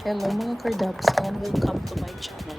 Hello mga Kardabs and welcome to my channel.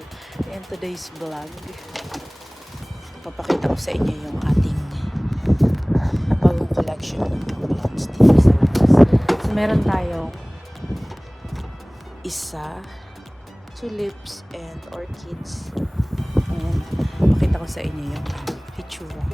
And today's vlog, papakita ko sa inyo yung ating bagong collection ng plants. So meron tayong isa, tulips and orchids. And pakita ko sa inyo yung itsura.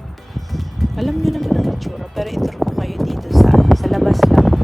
Alam nyo naman ang itsura pero ituro ko kayo dito sa, sa labas lang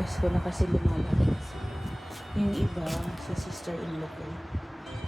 Nilabas ko na kasi lumalabas. Yung iba, sa sister-in-law ko.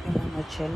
Yung mga chill.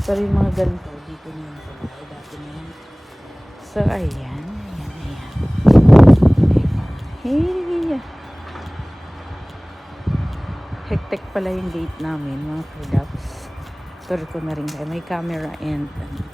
Pero yung mga ganito, dito na yung bahay. Dati na yan. So, ayan. Ayan, ayan. Hey! Hektek pala yung gate namin, mga kardabs. Tour ko na rin kayo. May camera and ano,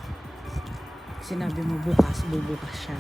sinabi mo bukas, bubukas siya.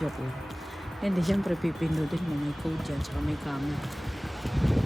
Joke lang. Hindi, syempre pipindutin mo. May code dyan, tsaka may camera.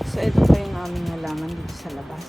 So, ito pa yung aming halaman dito sa labas.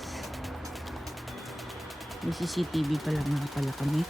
May CCTV pala nga pala kami.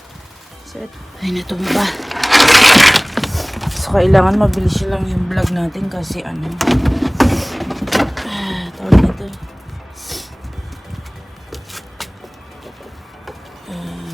So, ito. Ay, natumba. So, kailangan mabilis lang yung vlog natin kasi ano. Ah, tawag nito. Ah,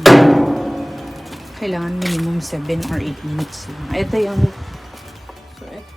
kailangan minimum 7 or 8 minutes lang. Ito yung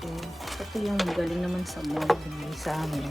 So, ito. Yung galing naman sa. Bumili sa amin.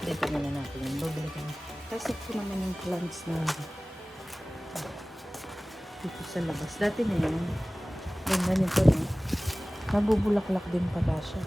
Dito muna natin yung babalikan. Kasi ito naman yung plants na dito sa labas. Dati na yun. Ganda nito, no? Nabubulaklak din pala siya.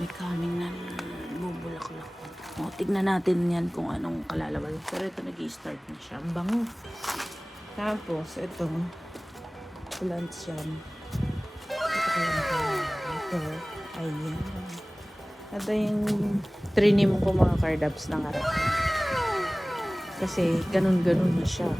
May coming na bubulaklak. O, tignan natin yan kung anong kalalabas. Pero ito nag start na siya. Ang bango. Tapos, ito. Plants yan. Ito Ito. Ayan. Ito yung trinim ko mga cardabs ng harap. Kasi ganun-ganun na siya.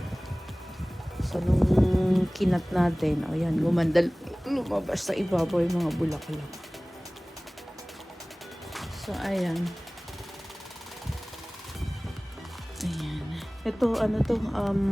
So, nung kinat natin, o yan, gumandal, lumabas sa ibabaw yung mga bulaklak. So, ayan. Ayan. Ito, ano to, um,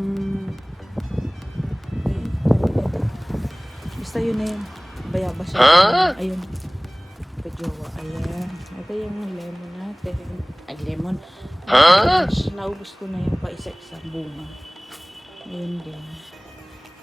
ayun, tawag ito. Basta yun na yun. Bayabas siya. Ayun. Kajowa. Ayan. Ito yung lemon natin. Ay, lemon. Huh? Naubos ko na yung pa isa-isang bunga. Ayun din.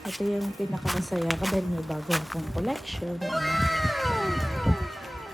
Ito yung pinakamasaya ko dahil may bago akong collection. Ayan.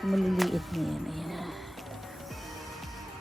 Maliliit na yan. Ayan.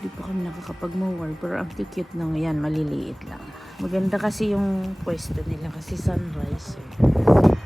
Hindi pa kami nakakapag-mower pero ang cute ng yan. Maliliit lang. Maganda kasi yung pwesto nila kasi sunrise. Eh.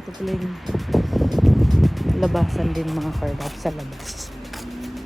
Ito pala yung labasan din mga cardap sa labas.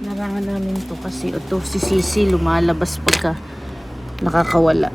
Narangan namin to kasi ito si Sisi lumalabas pagka nakakawala.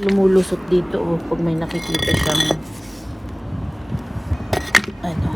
Lumulusot dito oh, pag may nakikita siyang ano.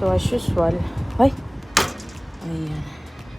So as usual, ay, ayan,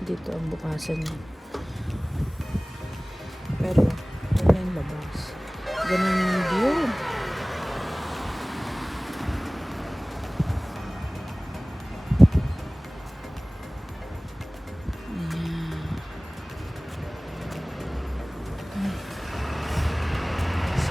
dito ang bukasan niya. Pero, ano yung labas? Ganun yung view.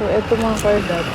So, eto mga cardabs.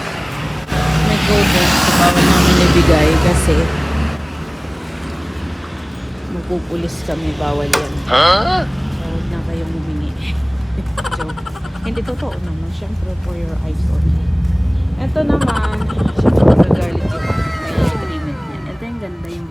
May coders. So, bawal namin ibigay kasi magpupulis kami. Bawal yan. Huh? Huwag na kayong humingi. Joke. Hindi totoo naman. Siyempre, for your eyes only. Ito naman, siyempre, magagalit yung may agreement niya. Ito yung ganda yung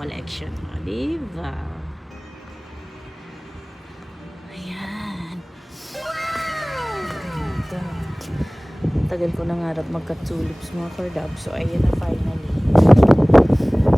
collection. Diba? Tagal ko nangarap magka-tulips mga cardabs. So, ayan na finally.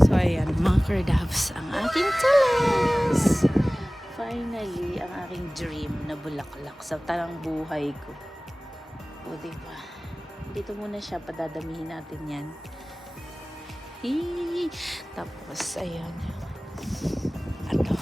So, ayan mga cardabs. Ang aking tulips! Finally, ang aking dream na bulaklak sa tarang buhay ko. O, diba? Dito muna siya. Padadamihin natin yan. Hii! Tapos, ayan. Ano?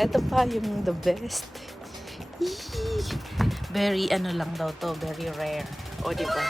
Ito pa yung the best. Very ano lang daw to, very rare. O, di ba?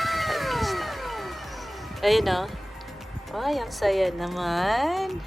Ayun o. Ay, ang saya naman.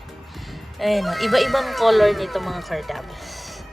Ayun o. Iba-ibang color nito mga cardabs.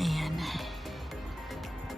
Ayan.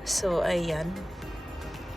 So, ayan.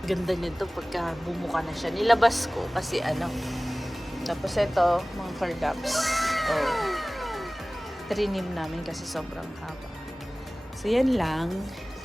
Ganda nito pagka bumuka na siya. Nilabas ko kasi ano. Tapos ito, mga cardabs. Oh. Trinim namin kasi sobrang haba. So, yan lang.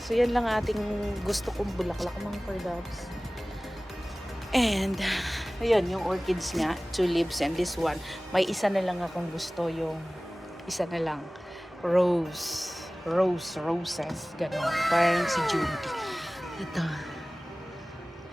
So, yan lang ating gusto kong bulaklak mga cardabs. And, ayun, yung orchids nga, tulips, and this one, may isa na lang akong gusto yung, isa na lang, rose, rose, roses, gano'n, parang si Judy. Ito,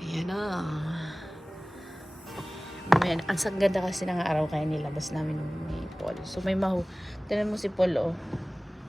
ayan na. Man, ang ganda kasi ng araw kaya nilabas namin ni Paul. So may mahu, tinan mo si Paul oh,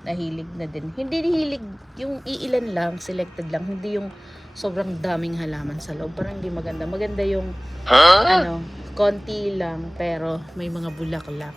nahilig na din. Hindi hilig, yung iilan lang, selected lang, hindi yung sobrang daming halaman sa loob. Parang hindi maganda. Maganda yung, ano, konti lang, pero may mga bulaklak.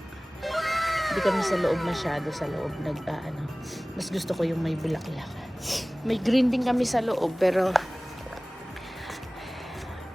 Hindi kami sa loob masyado, sa loob nag, ah, ano, mas gusto ko yung may bulaklak. May green din kami sa loob, pero,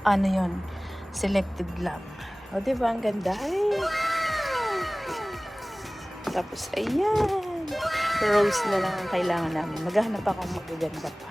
ano yon selected lang. O, di ba? Ang ganda. Ay. Tapos, ayan. Rose na lang ang kailangan namin. Maghahanap ako ng magaganda pa.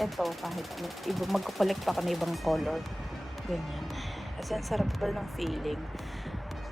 Ito, kahit ano, iba, magkukolect pa ako ng ibang color. Ganyan. Kasi ang sarap pa ng feeling.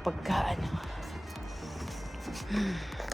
Pagka ano.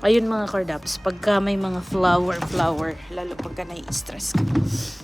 Ayun mga cardabs, pagka may mga flower, flower, lalo pagka nai-stress ka.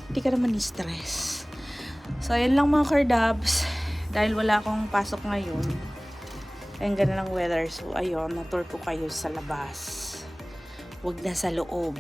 Hindi ka naman i-stress. So, ayun lang mga cardabs. Dahil wala akong pasok ngayon. Ayun, ganun lang weather. So, ayun, na-tour ko kayo sa labas. Huwag na sa loob.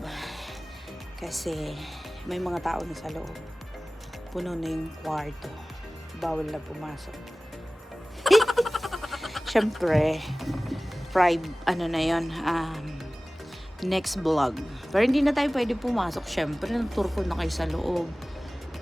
Kasi, may mga tao na sa loob. Puno na yung kwarto. Bawal na pumasok. Siyempre, private, ano na yon um, next vlog. Pero hindi na tayo pwede pumasok. Siyempre, nag-tour ko na kayo sa loob.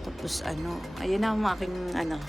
Tapos, ano, ayun na ang aking, ano,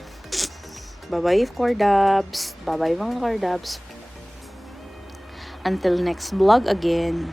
Bye-bye, Cordabs. Bye-bye, mga Cordabs. Until next vlog again.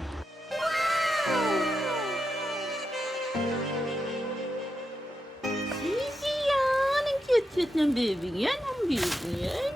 Cute-cute ng baby yan. Ang baby yan.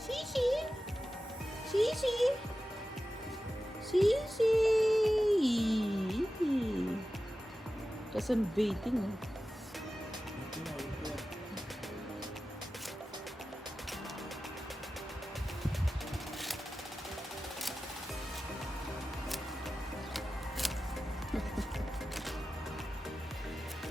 Sisi! Sisi! Sisi! Kasi baiting eh.